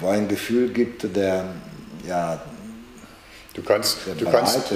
wo ein Gefühl gibt, der ja, Du kannst, du, kannst,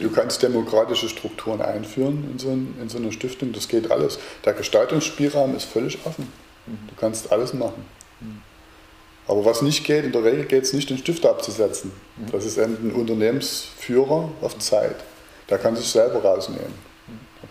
du kannst demokratische Strukturen einführen in so, ein, in so eine Stiftung, das geht alles. Der Gestaltungsspielraum ist völlig offen. Du kannst alles machen. Aber was nicht geht, in der Regel geht es nicht, den Stifter abzusetzen. Mhm. Das ist ein Unternehmensführer auf Zeit. Der kann sich selber rausnehmen.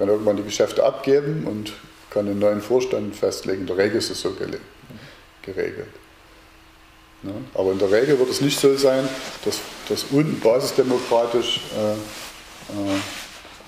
Kann irgendwann die Geschäfte abgeben und kann einen neuen Vorstand festlegen. In der Regel ist es so geregelt. Ne? Aber in der Regel wird es nicht so sein, dass, dass unten basisdemokratisch äh, äh,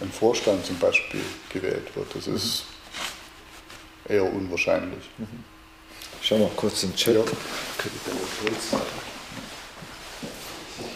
ein Vorstand zum Beispiel gewählt wird. Das ist eher unwahrscheinlich. Mhm. Schau mal kurz im Chat. Ja.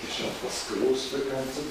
Ich schaffe was groß bekannt zu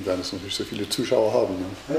Wir werden jetzt noch nicht so viele Zuschauer haben. Ne?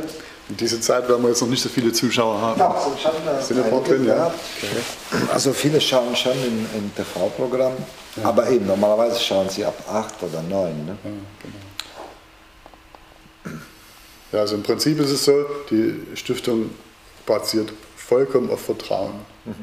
In dieser Zeit werden wir jetzt noch nicht so viele Zuschauer haben. Ja, so schon, äh, Sind ein paar drin, ja? Okay. Also viele schauen schon im, im TV-Programm, ja. aber eben normalerweise schauen sie ab 8 oder 9. Ne? Ja, genau. ja, also im Prinzip ist es so, die Stiftung basiert vollkommen auf Vertrauen. Mhm.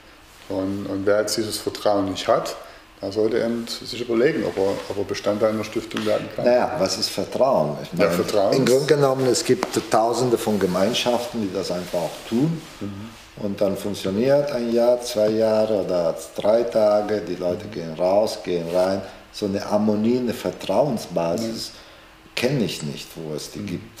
Und, und wer jetzt dieses Vertrauen nicht hat, da sollte er sich überlegen, ob er, ob er Bestandteil einer Stiftung werden kann. Naja, was ist Vertrauen? Ich meine, ja, Vertrauen Im Grunde genommen, es gibt tausende von Gemeinschaften, die das einfach auch tun. Mhm. Und dann funktioniert ein Jahr, zwei Jahre oder drei Tage, die Leute mhm. gehen raus, gehen rein. So eine Harmonie, eine Vertrauensbasis mhm. kenne ich nicht, wo es die mhm. gibt.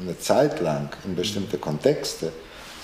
Eine Zeit lang in bestimmte Kontexte.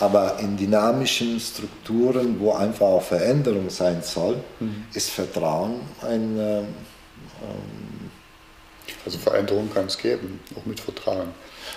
Aber in dynamischen Strukturen, wo einfach auch Veränderung sein soll, mhm. ist Vertrauen ein. Ähm, ähm also Veränderung kann es geben, auch mit Vertrauen.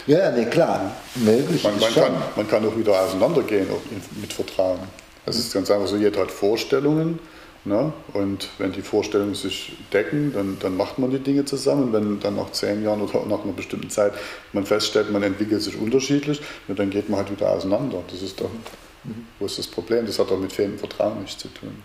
Ja, nee, klar, möglich man, man Kann, man kann auch wieder auseinandergehen auch mit Vertrauen. Das ist ganz einfach so, jeder hat Vorstellungen Ne? Und wenn die Vorstellungen sich decken, dann, dann macht man die Dinge zusammen. Wenn dann nach zehn Jahren oder nach einer bestimmten Zeit man feststellt, man entwickelt sich unterschiedlich, dann geht man halt wieder auseinander. Das ist doch, wo ist das Problem? Das hat doch mit fehlendem Vertrauen nichts zu tun.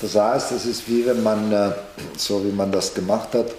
Das heißt, es ist wie wenn man, äh, so wie man das gemacht hat,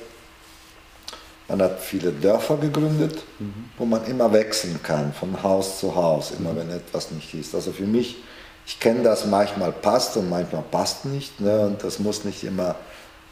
man hat viele Dörfer gegründet, mhm. wo man immer wechseln kann, von Haus zu Haus, immer mhm. wenn etwas nicht ist. Also für mich ich kenne das, manchmal passt und manchmal passt nicht. Ne? Und das muss nicht immer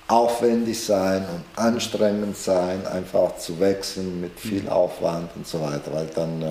aufwendig sein und anstrengend sein, einfach zu wechseln mit viel mhm. Aufwand und so weiter. Weil dann, äh,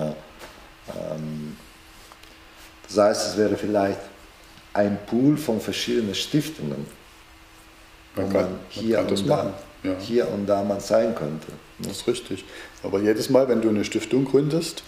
ähm, das heißt, es wäre vielleicht ein Pool von verschiedenen Stiftungen, man wo kann, man hier, man und da, ja. hier und da man sein könnte. Ne? Das ist richtig. Aber jedes Mal, wenn du eine Stiftung gründest,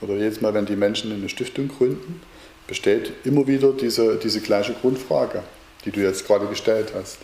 oder jedes Mal, wenn die Menschen eine Stiftung gründen, besteht immer wieder diese, diese gleiche Grundfrage, die du jetzt gerade gestellt hast.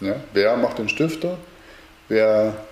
Ja? Wer macht den Stifter? Wer,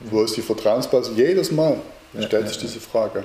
wo ist die Vertrauensbasis? Jedes Mal stellt sich diese Frage.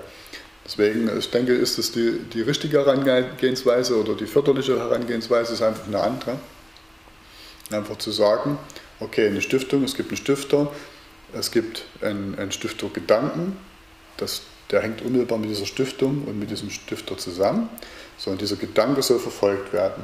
Deswegen, ich denke, ist es die, die richtige Herangehensweise oder die förderliche Herangehensweise ist einfach eine andere. Einfach zu sagen, okay, eine Stiftung, es gibt einen Stifter, es gibt einen, einen Stiftergedanken, das der hängt unmittelbar mit dieser Stiftung und mit diesem Stifter zusammen. So, und dieser Gedanke soll verfolgt werden.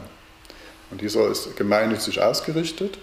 Und dieser ist gemeinnützig ausgerichtet.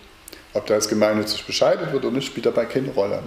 Ob der als gemeinnützig bescheidet wird oder nicht, spielt dabei keine Rolle.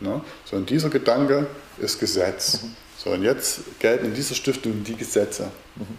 Ne? So, und dieser Gedanke ist Gesetz. Mhm. So, und jetzt gelten in dieser Stiftung die Gesetze, mhm.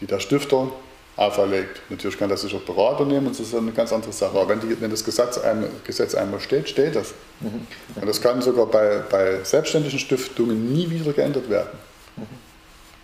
die der Stifter auferlegt. Natürlich kann das sich auch Berater nehmen, das ist eine ganz andere Sache. Aber wenn, die, wenn das Gesetz, ein, Gesetz einmal steht, steht das. Mhm. Und das kann sogar bei, bei selbstständigen Stiftungen nie wieder geändert werden. Mhm.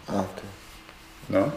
Ah, okay. Ja?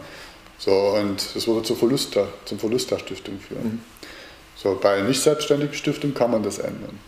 So, und das würde zur Verlust der, zum Verlust der Stiftung führen. Mhm. So, bei nicht selbstständigen Stiftungen kann man das ändern.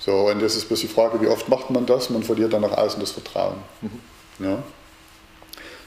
So, und das ist bloß die Frage, wie oft macht man das? Man verliert dann nach außen das Vertrauen. Mhm. Ja?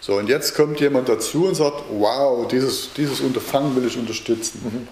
So, und jetzt kommt jemand dazu und sagt, wow, dieses, dieses Unterfangen will ich unterstützen. Mhm.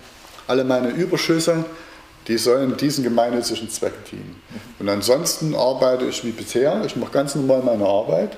Alle meine Überschüsse, die sollen diesen gemeinnützigen Zweck dienen. Mhm. Und ansonsten arbeite ich wie bisher, ich mache ganz normal meine Arbeit.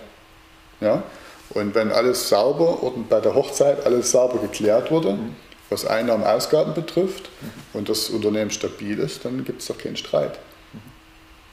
Ja? Und wenn alles sauber und bei der Hochzeit alles sauber geklärt wurde, mhm. was Einnahmen, Ausgaben betrifft mhm. und das Unternehmen stabil ist, dann gibt es doch keinen Streit.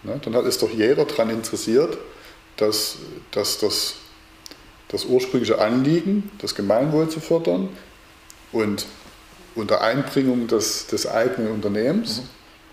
Mhm. Ja? Dann ist doch jeder daran interessiert, dass, dass das das ursprüngliche Anliegen, das Gemeinwohl zu fördern und unter Einbringung des, des eigenen Unternehmens mhm.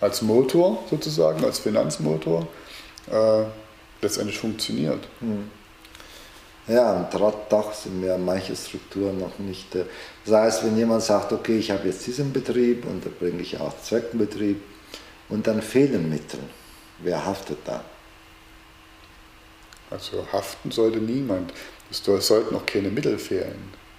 als Motor sozusagen, als Finanzmotor, äh, letztendlich funktioniert. Mhm. Ja, und doch sind mir manche Strukturen noch nicht. Äh, das heißt, wenn jemand sagt, okay, ich habe jetzt diesen Betrieb und da bringe ich auch Zweckenbetrieb, und dann fehlen Mittel. Wer haftet da? Also haften sollte niemand. Es sollten auch keine Mittel fehlen.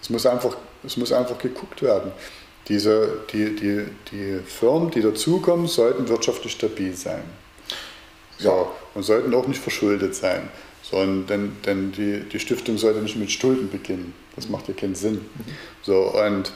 Es muss einfach, es muss einfach geguckt werden. Diese, die, die, die Firmen, die dazukommen, sollten wirtschaftlich stabil sein. So, ja. und sollten auch nicht verschuldet sein. Sondern, denn, denn die, die Stiftung sollte nicht mit Schulden beginnen. Das macht ja keinen Sinn. So, und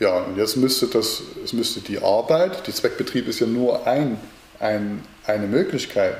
ja, und jetzt müsste das, es müsste die Arbeit, die Zweckbetrieb ist ja nur ein, ein, eine Möglichkeit.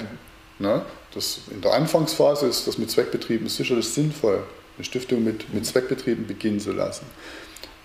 Ne? Das, in der Anfangsphase ist das mit Zweckbetrieben sicherlich sinnvoll, eine Stiftung mit, mit Zweckbetrieben beginnen zu lassen.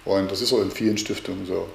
Und das ist auch in vielen Stiftungen so.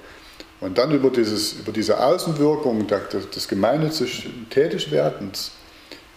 Und dann über, dieses, über diese Außenwirkung des gemeinnützig Tätigwerdens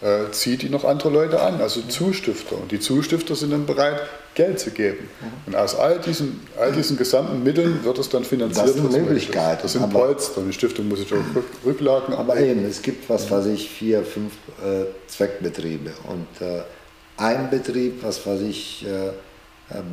äh, zieht die noch andere Leute an, also Zustifter. Und die Zustifter sind dann bereit, Geld zu geben. Und aus all diesen, all diesen gesamten Mitteln wird es dann finanziert. Das sind Möglichkeiten. Das sind Polster. Eine Stiftung muss sich auch Rücklagen Aber eben, es gibt, was weiß ich, vier, fünf äh, Zweckbetriebe. Und äh, ein Betrieb, was weiß ich, äh, äh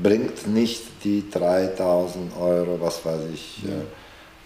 bringt nicht die 3000 Euro, was weiß ich, ja.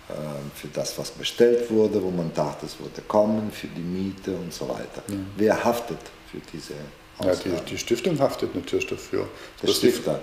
Äh, für das, was bestellt wurde, wo man dachte, es würde kommen, für die Miete und so weiter. Ja. Wer haftet für diese ja, die, die, Stiftung haftet natürlich dafür. Der Stifter?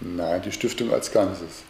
Die, nein, die Stiftung als Ganzes.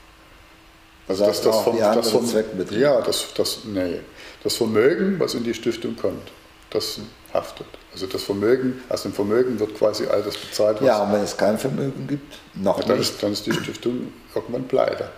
Also das, das, vom, das, vom, ja, das, das, nee, das Vermögen, was in die Stiftung kommt, das haftet. Also das Vermögen, aus dem Vermögen wird quasi all das bezahlt. ja, und wenn es kein Vermögen gibt, noch ja, dann, nicht. Ist, dann ist die Stiftung irgendwann pleite.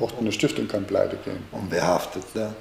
Auch eine Stiftung kann pleite gehen. Und wer haftet da?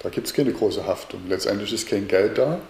Da gibt es keine große Haftung. Letztendlich ist kein Geld da.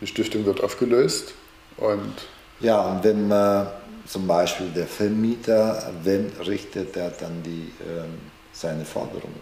Die Stiftung wird aufgelöst und. Ja, und wenn man zum Beispiel der Vermieter, wem richtet er dann die, ähm, seine Forderungen?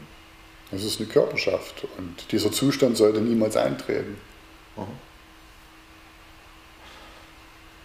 Das ist eine Körperschaft und dieser Zustand sollte niemals eintreten.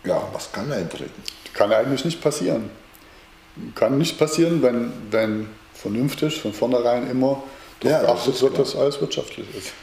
Ja, was kann eintreten? Kann eigentlich nicht passieren kann nicht passieren, wenn, wenn vernünftig von vornherein immer darauf ja, geachtet wird, dass alles wirtschaftlich ist.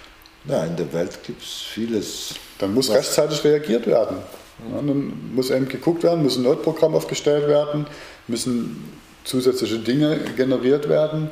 Ja, in der Welt gibt es vieles. Dann muss rechtzeitig reagiert werden. Ja, dann muss eben geguckt werden, muss ein Notprogramm aufgestellt werden, müssen zusätzliche Dinge generiert werden,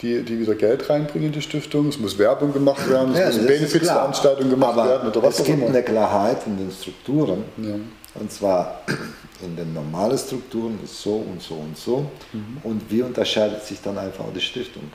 die, die wieder Geld reinbringen in die Stiftung. Es muss Werbung gemacht werden, es ja, müssen Benefizveranstaltungen gemacht Aber werden oder was Es gibt immer. eine Klarheit in den Strukturen. Ja. Und zwar in den normalen Strukturen ist so und so und so. Mhm. Und wie unterscheidet sich dann einfach die Stiftung?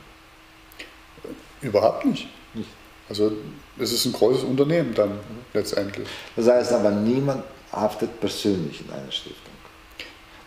Überhaupt nicht. nicht. Also es ist ein großes Unternehmen dann mhm. letztendlich. Das heißt aber, niemand haftet persönlich in einer Stiftung.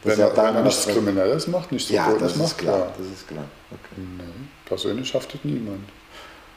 Das wenn, er, wenn er nichts Kriminelles macht, nichts ja, das macht, klar, ja. das ist klar. Okay. Nee, persönlich haftet niemand.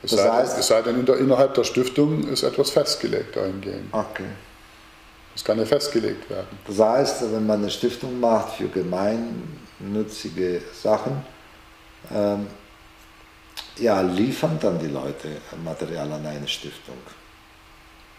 Es, das sei, heißt, es sei denn, innerhalb der Stiftung ist etwas festgelegt eingehend. Okay. Das kann ja festgelegt werden. Das heißt, wenn man eine Stiftung macht für gemeinnützige Sachen, ähm, ja, liefern dann die Leute Material an eine Stiftung.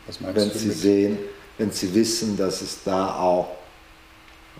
Was meinst wenn du sie sehen, wenn sie wissen, dass es da auch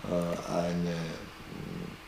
äh, eine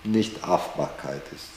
Nicht-Haftbarkeit ist.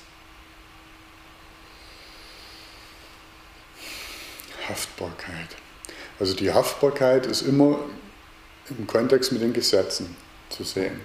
Haftbarkeit. Also die Haftbarkeit ist immer im Kontext mit den Gesetzen zu sehen.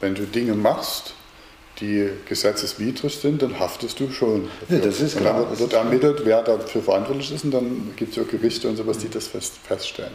Wenn du Dinge machst, die gesetzeswidrig sind, dann haftest du schon. Ja, das ist. Und dann wird ermittelt, wer dafür verantwortlich ist und dann gibt es ja Gerichte und sowas, die das fest, feststellen.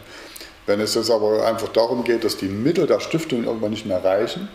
Wenn es jetzt aber einfach darum geht, dass die Mittel der Stiftung irgendwann nicht mehr reichen,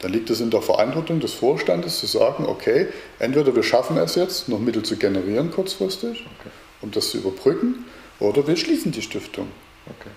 dann liegt es in der Verantwortung des Vorstandes zu sagen, okay, entweder wir schaffen es jetzt, noch Mittel zu generieren kurzfristig, okay. um das zu überbrücken, oder wir schließen die Stiftung. Okay.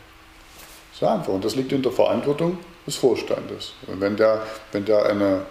So einfach. Und das liegt in der Verantwortung des Vorstandes. Und wenn der, wenn der eine,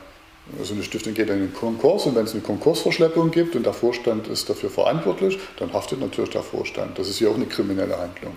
also eine Stiftung geht in den Konkurs und wenn es eine Konkursverschleppung gibt und der Vorstand ist dafür verantwortlich, dann haftet natürlich der Vorstand. Das ist ja auch eine kriminelle Handlung.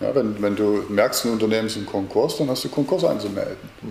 Ja, wenn, wenn du merkst, ein Unternehmen ist im Konkurs, dann hast du Konkurs anzumelden. Mhm.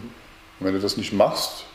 Und wenn du das nicht machst,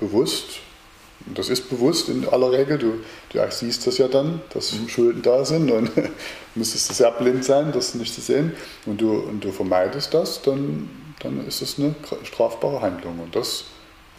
bewusst, und das ist bewusst in aller Regel, du, du siehst das ja dann, dass mhm. Schulden da sind und müsstest sehr blind sein, das nicht zu sehen, und du, und du vermeidest das, dann, dann ist das eine strafbare Handlung. Und das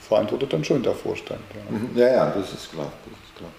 verantwortet dann schon der Vorstand. Ja, mhm. ja, ja, das ist klar. Das ist klar.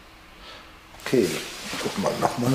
Okay, guck mal nochmal.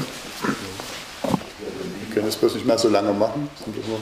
Wir können es bloß nicht mehr so lange machen.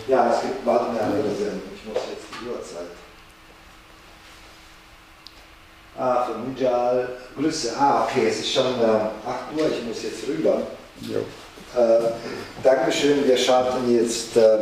Ja, es gibt, warte mal, ich muss jetzt die Uhrzeit. Ah, von Mujal, Grüße. Ah, okay, es ist schon äh, 8 Uhr, ich muss jetzt rüber. Jo. Äh, Dankeschön, wir schalten jetzt äh,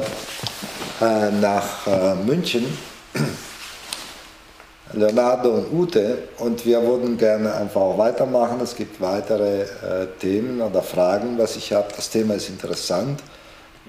äh, nach äh, München. Leonardo und Ute und wir würden gerne einfach auch weitermachen. Es gibt weitere äh, Themen oder Fragen, was ich habe. Das Thema ist interessant,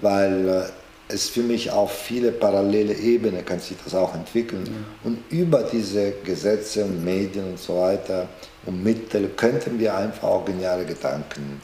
weil äh, es für mich auf viele parallele Ebenen kann sich das auch entwickeln. Ja. Und über diese Gesetze und Medien und so weiter und Mittel könnten wir einfach auch geniale Gedanken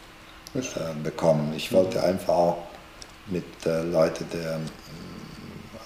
äh, bekommen. Ich wollte einfach auch mit äh, Leuten der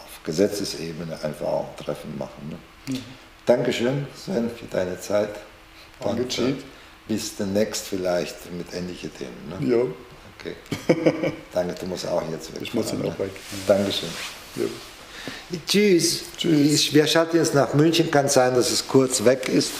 auf Gesetzesebene einfach auch Treffen machen. Ne? Mhm. Dankeschön, Sven, für deine Zeit. Danke, Und, äh, bis demnächst vielleicht mit ähnlichen Themen. Ne? Ja. Okay. Danke, du musst auch jetzt weg. Ich muss dann auch weg. Dankeschön. Ja. Tschüss. Tschüss. Ich, wir schalten jetzt nach München. Kann sein, dass es kurz weg ist.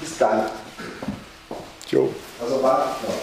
Bis dann. Jo. Also warte noch.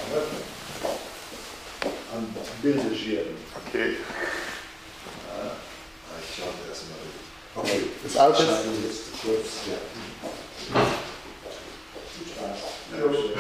An Bilderschirmen. Okay. Ja, ich schaue erstmal. Okay. Bis alles. jetzt kurz. Ja. Viel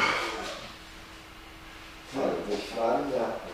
Nein, das fragen ja.